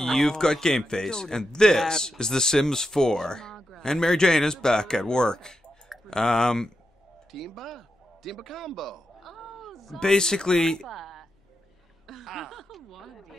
You've got Game Face, and this is The Sims 4. And Mary Jane is back at work. Um, Timba? Timba combo. basically,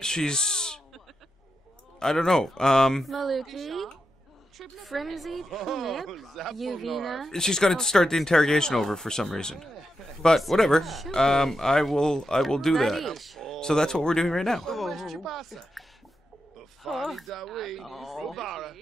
she's. I don't know. Um, Maluki, Frimsy, Punip, Yuvina, she's going to start the interrogation over for some reason. But whatever. Um, I will. I will do that. So that's what we're doing right now. Chibasa. Bafani Dawi. Rovara.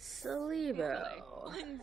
Salibo,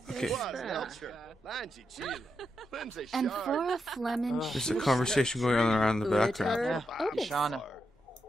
Okay. Was Elcher. Lanji Chila. Flimsy And Shard. for a Flemin There's a conversation going on around the background. Litter, Shana.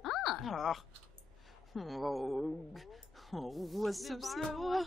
Ah, Ah. Oh, oh, what's up, so?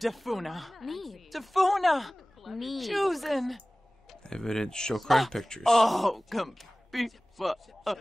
Defuna. Need, Defuna. Need, Choosing. Evidence show crime pictures. Oh, come be. Uh,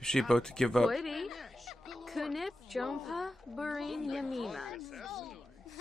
Is she about to give up? Woody, Kunip, Jompa, Burin, Yamima.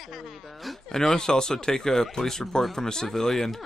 Salibo, I noticed also take a police report from a civilian.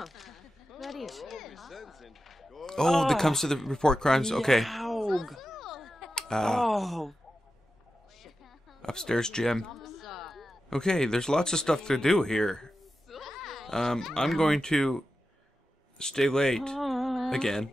Oh, that comes to the report crimes. Okay. Uh, Oh, upstairs gym. Okay, there's lots of stuff to do here. Um, I'm going to stay late again.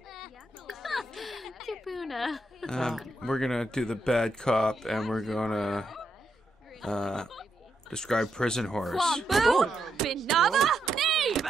Kipuna, Um, we're gonna do the bad cop, and we're gonna uh, describe prison horrors. Binava, Nave,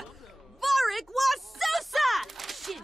Vorik Wasusa.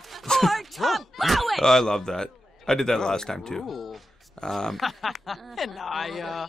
Oh, I love that. I did that last time too. Um, And I, uh,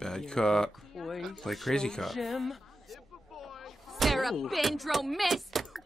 bad cop, play crazy cop. Sarah Bendro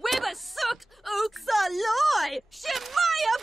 Miss, Wibba Sook, Uxaloy, Shemaya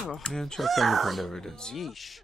Bobbin And check fingerprint evidence. Yeesh.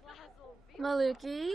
Maluki,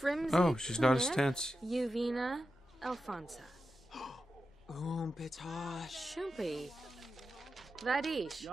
Frimsy, Oh, she's not as tense. Yuvina, Alfonso, Um, Pitosh. Shumpi, Vadish,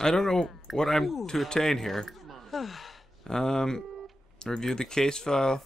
I don't know what I'm to attain here. Um, review the case file.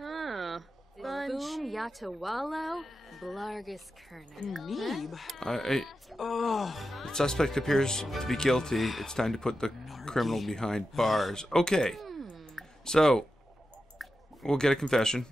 Huh. Boom, Yatawalo, Blargus Kernan. Neeb. I, I, Oh, the suspect appears to be guilty. It's time to put the criminal behind bars. Hmm. Okay. So, we'll get a confession.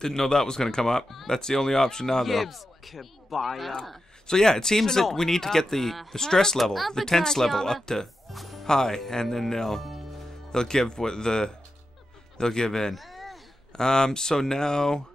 Didn't know that was going to come up. That's the only option now, though. Gibbs. Kibaya. Ah. So yeah, it seems that we need to get the, uh-huh. the stress level, the tense level up to high, and then they'll they'll give what the they'll give in. Um, so now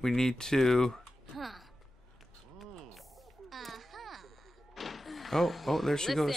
we need to. Oh, oh, there she goes.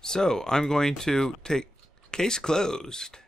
So I'm going to take case closed.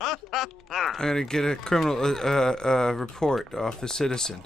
I'm gonna get a criminal uh, uh, uh, report off the citizen.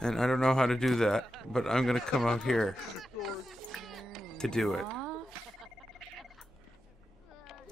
And I don't know how to do that, but I'm gonna come out here to do it.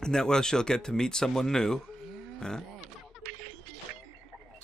And that way she'll get to meet someone new. Huh?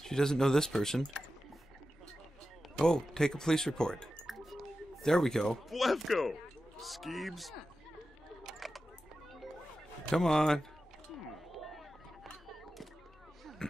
She doesn't know this person. Oh, take a police report. There we go. Blevko! Skeebs. Come on.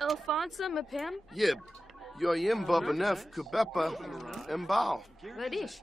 Alfonso Mapim, Yib. Yo yim babanef kubepa embao. Vadish,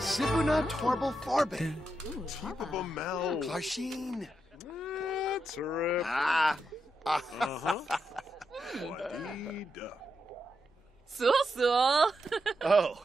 Sibuna torble farbe. Tipaba Mel. Klarshin. That's a rip. Ah. Uh-huh. Wadida. Sul Oh.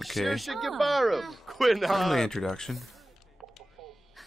Okay. Shirsha Gibaru. Friendly Quina. introduction.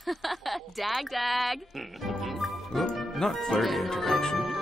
Dag dag. Well, not flirty introduction.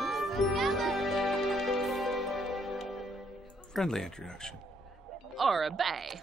Friendly introduction. Or a bay.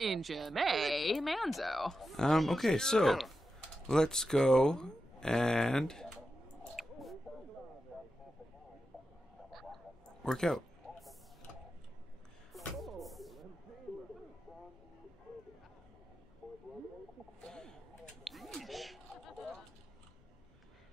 Injame Manzo. Um, okay, so let's go and work out.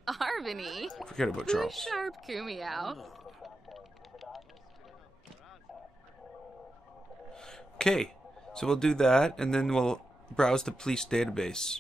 Arvini. Forget about Charles. Sharp Kumiao. Okay, so we'll do that and then we'll browse the police database.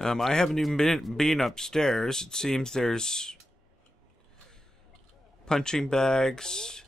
Um, I haven't even been, been upstairs. It seems there's punching bags,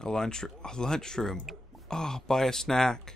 a lunch, a lunchroom. Oh, buy a snack.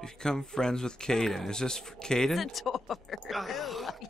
Become friends with Caden. Is this for Caden?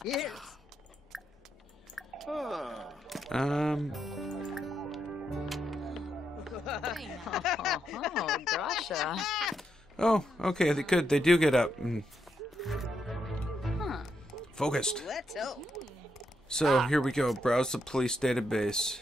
yes. Um, Oh, oh, okay, they could. They do get up. Mm. Focused. So here we go. Browse the police database.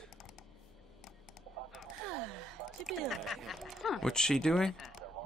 What's she doing?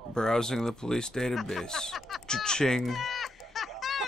Browsing the police database. Cha-ching.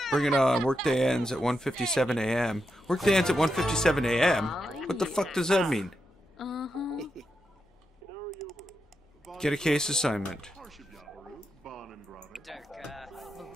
Bring it on. Workday ends at 1:57 a.m. Workday ends at 1:57 a.m. What the fuck does that mean? Uh-huh. Get a case assignment.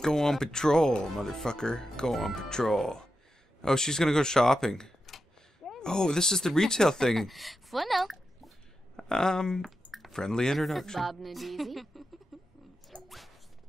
Go on patrol, motherfucker. Go on patrol. Oh, she's gonna go shopping. Oh, this is the retail thing. Bueno. Um, friendly introduction. Bob Nadizi.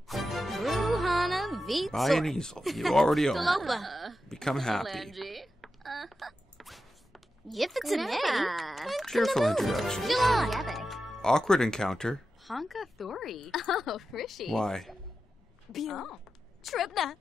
Ruhana Vitz. Buy an easel. You already own. it. Become happy. Langy. Yiffitame. Cheerful introduction. July. Awkward encounter. Honka Thori. Oh, Rishi. Why? Oh. Tripna.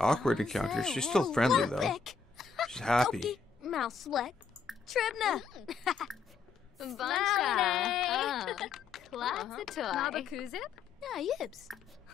Awkward encounter. She's still friendly though. She's happy. Mouse Fleck. Tripna. Buncha. Classitoy. Nabakuzip. Yeah, yips.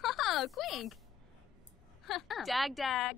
Oh, Quink. dag dag.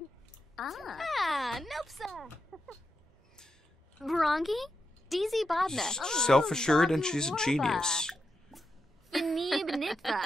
Ah. Ah, nope, sir. Brongi? DZ Bobna. She's self-assured and she's a genius. Benib Nitva.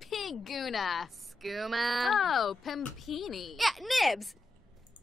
Piguna. Skooma. Oh, Pimpini. Yeah, Nibs.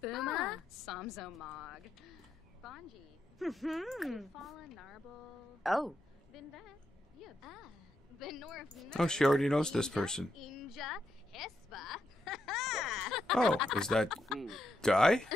Buma. Samzomog. Bonji. Hmm. Fala Oh. Vinvet. Yip. Ah. Benorf. Oh, she already knows this person. Oh, is that guy?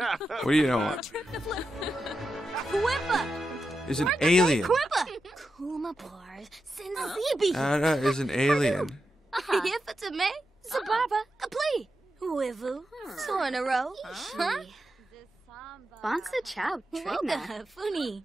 Oh, what do you know? Quippa. Is an alien. Quippa. Kuma bars. Sinzibi. Anna uh, is an alien. Uh-huh. Yiffitame. Zababa. Uh-huh. A plea. Wivu. Sornaro. Huh? Bonsa Chow. Trigna. Woga. Funi.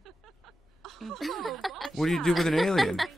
What do you do with an alien?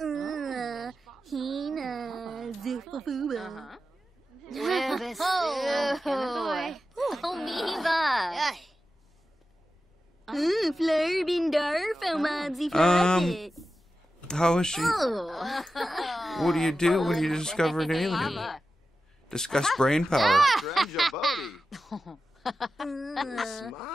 Uh, Hina. Zifafuba. Webis. Oh. Oh, Miva. Mm, Flurbindar, Fomadzi Um, How is she? Oh. What do you do when you discover an alien? Discuss brain power. Stranja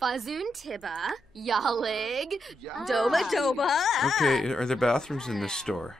buddy. Smavadish. Zifafuba. Fazun Tiba. Yalig. Doba Doba. Okay, are there bathrooms in this store?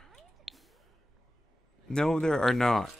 No, there are not.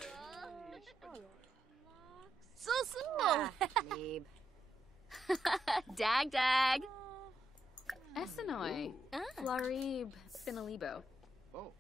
So so. Babe. Dag dag. Essenoi. Ah. Flarib. Finalibo. Oh.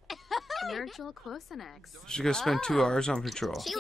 Nurgle Quosanex. She's gonna spend two hours on patrol.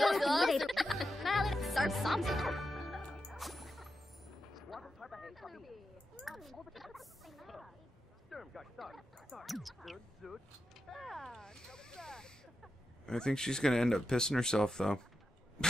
I think she's gonna end up pissing herself though.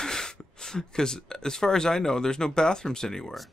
Because as far as I know, there's no bathrooms anywhere.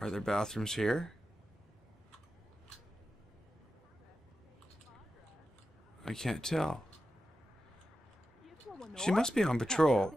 Are there bathrooms here? I can't tell. She must be on patrol.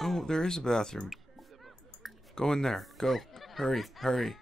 Oh, there is a bathroom. Go in there. Go. Hurry, hurry.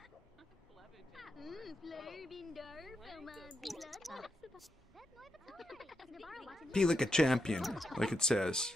Be like a champion, like it says.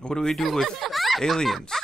What do we do with aliens?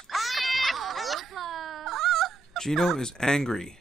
Gino is angry.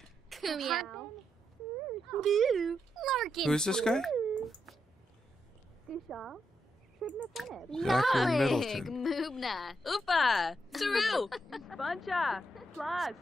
Who is this guy? Zachary Middleton. Mubna. Ufa. Saru. Buncha. Slaz.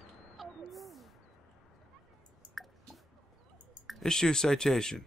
Issue citation.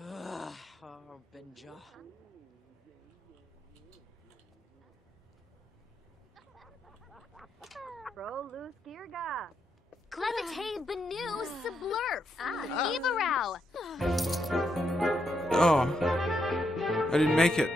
Oh, Benja. Roll loose, Girga. Clevite Benu Sublurf. Evarau. Oh, I didn't make it.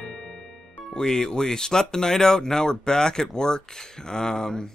We we slept the night out. Now we're back at work. Um,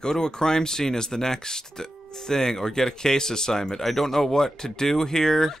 go to a crime scene is the next thing, or get a case assignment. I don't know what to do here,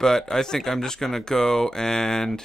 but I think I'm just gonna go and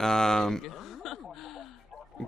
um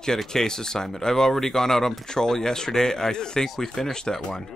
get a case assignment. I've already gone out on patrol yesterday. I think we finished that one.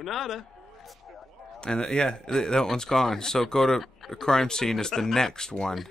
And uh, yeah, th- that one's gone. So go to a crime scene is the next one.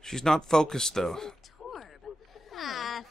She's not focused though. Ah,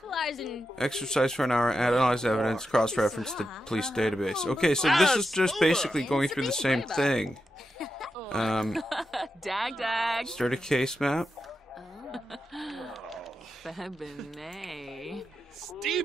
Exercise for an hour, analyze evidence, cross-reference the police database. Okay, so this is just basically going through the same thing. Um, Dag dag. start a case map, Febine.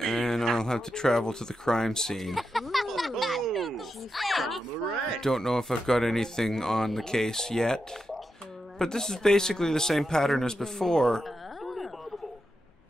and I'll have to travel to the crime scene. I don't know if I've got anything on the case yet, but this is basically the same pattern as before.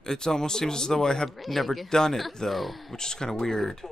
It almost seems as though I have never done it though, which is kind of weird.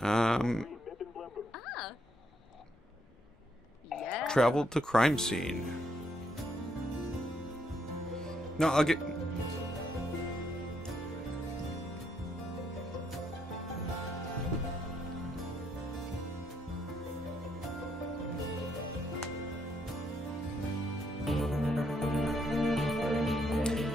Um, travel to crime scene. No, I'll get.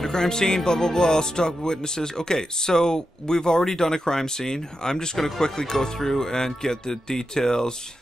The crime scene, blah blah blah, I'll stop witnesses. Okay, so we've already done a crime scene. I'm just gonna quickly go through and get the details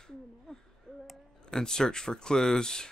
and search for clues.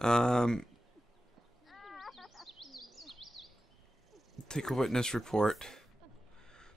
Um, take a witness report.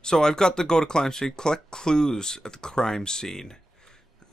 So I've got to go to crime scene, collect clues at the crime scene.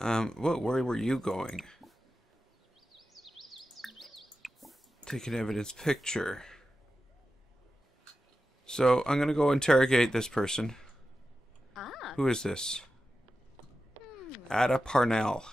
Um, what? Where were you going? Take an evidence picture. So I'm gonna go interrogate this person. Who is this? Ada Parnell.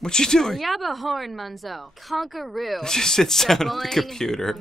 What you doing? Yabba Horn Munzo. Conqueroo. Just sits down at the computer.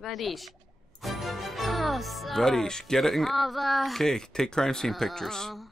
Vadish. Oh, so. Buddies, get it. Okay, take crime scene pictures. Oh.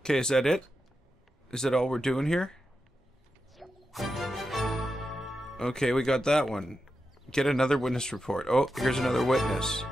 Okay, is that it? Is that all we're doing here? Okay, we got that one. Get another witness report. Oh, here's another witness.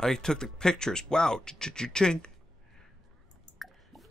I took the pictures. Wow. Ch-ch-ching.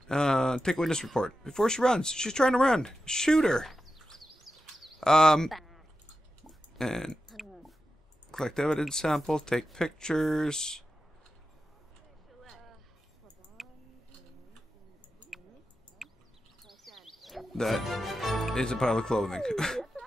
Uh, take witness report. Before she runs. She's trying to run. Shoot her. Um, and collect evidence sample. Take pictures. That is a pile of clothing.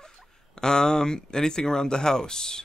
um, anything around the house?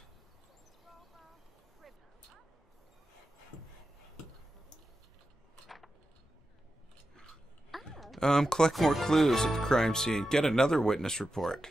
Um, collect more clues at the crime scene. Get another witness report.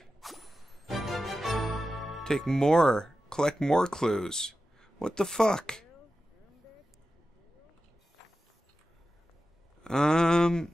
Take more. Collect more clues. What the fuck? Um.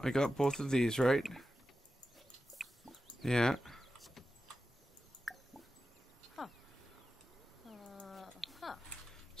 I got both of these, right? Yeah.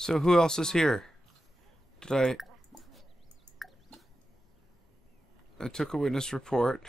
So who else is here? Did I... I took a witness report.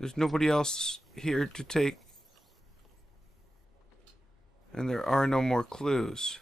There's nobody else here to take... And there are no more clues.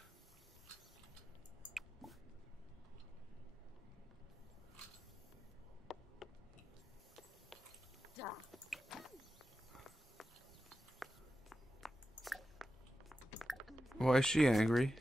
Why is she angry?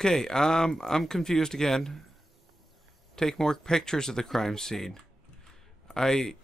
Okay, um, I'm confused again. Take more pictures of the crime scene. I...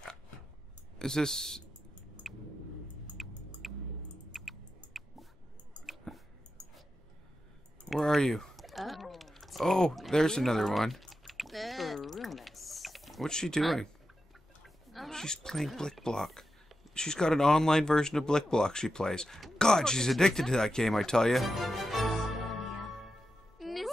Is this... Where are you? Oh, there's another one. What's she doing? She's playing Blicblock. She's got an online version of Blicblock she plays. God, she's addicted to that game, I tell you.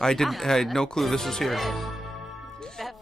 I didn't. I had no clue this was here.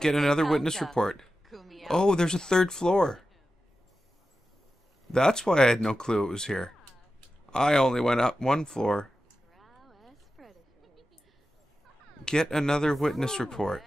Get another witness report. Oh, there's a third floor. That's why I had no clue it was here. I only went up one floor. Get another witness report.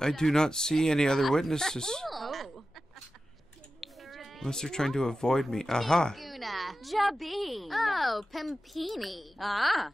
I do not see any other witnesses. Oh. Unless they're trying to avoid me. Aha. Guna. Jabin. Oh, Pimpini. Ah.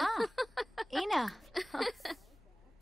Ah. Ina.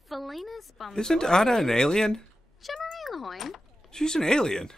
Felina's bum. Isn't Ada an alien? Chimerilahoin. She's an alien.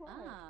Ah.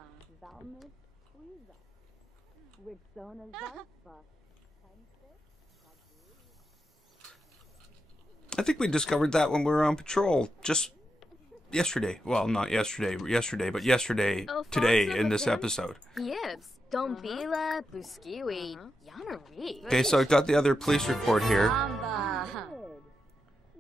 I think we discovered that when we were on patrol just yesterday. Well, not yesterday, yesterday, but yesterday, Oh, today Fonzo in this again? episode. Yibs. Dombila. Uh-huh. Buskiwi. Uh-huh. Yanari. Okay, so I've got the other police report here. Amba.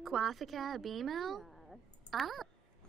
Quafika Abimo. Uh-huh. Ah.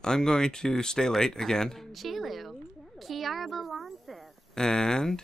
I'm going to stay late again Chilu. Kiara Balansis. and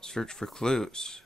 search for clues.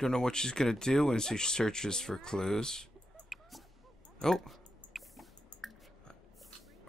Don't know what she's gonna do when she searches for clues. Oh.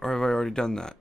Or have I already done that?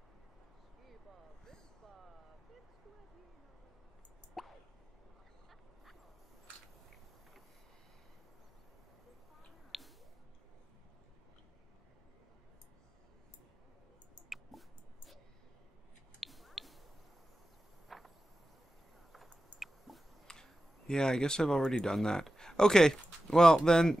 Yeah, I guess I've already done that. Okay, well then.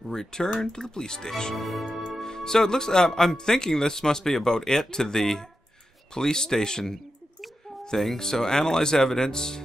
Return to the police station. So it looks. Uh, I'm thinking this must be about it to the police station thing. So analyze evidence.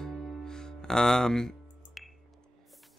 Um.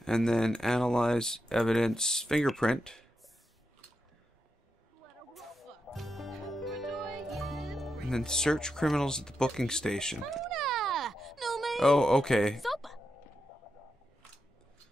And then analyze evidence fingerprint. And then search criminals at the booking station. Oh, okay.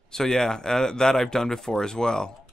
So yeah, uh, that I've done before as well.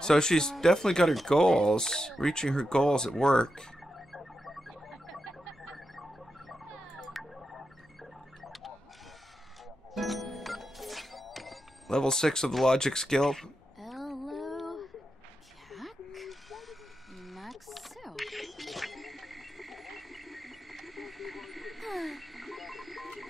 So she's definitely got her goals, reaching her goals at work. Level 6 of the logic skill.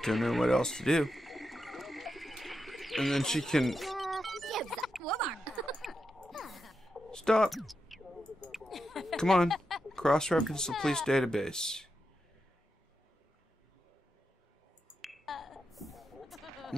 Don't know what else to do. And then she can stop. Come on, cross-reference the police database.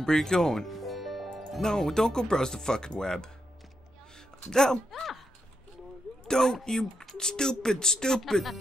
Where you going? No, don't go browse the fucking web. No. Don't, you stupid, stupid.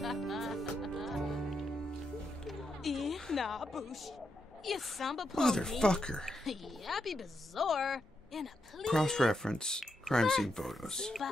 Nah, boosh. You samba Motherfucker. Yappy bizarre. In a please. Cross-reference crime scene photos. Ba.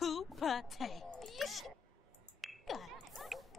Kupate. Yeesh. God.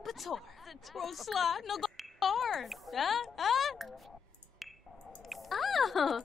Bator. The twirl slide. No bar. Huh? Huh? Oh.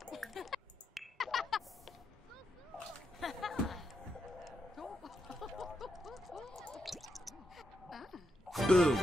Boom.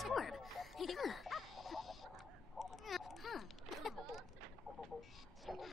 Torb.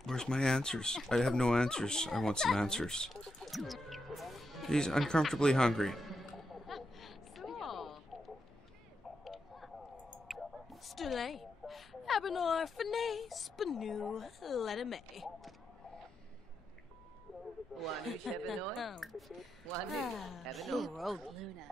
Where's my answers? I have no answers. I want some answers. He's uncomfortably hungry. Stulane. Abinor Fene Spanu Letame. Wanu Shebenoy? Wanu Ebenoy? Rogue Luna.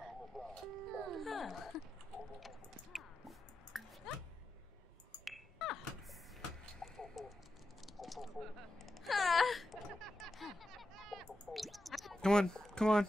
Come on, come on.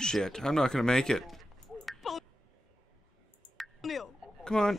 Shit, I'm not gonna make it. Come on.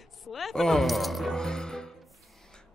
Oh.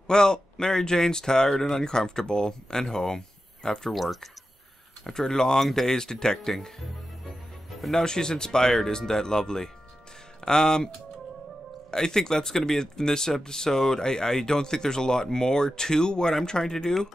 Well, Mary Jane's tired and uncomfortable and home after work. After a long day's detecting. But now she's inspired, isn't that lovely? Um, I think that's going to be it in this episode. I, I don't think there's a lot more to what I'm trying to do.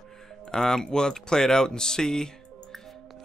Um, we'll have to play it out and see.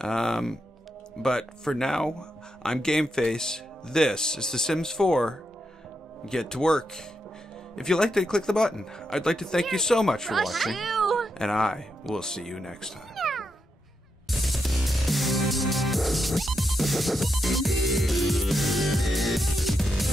Um, but for now, I'm Gameface. This is The Sims 4. Get to work. If you liked it, click the button. I'd like to thank you so much for watching. And I will see you next time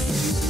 you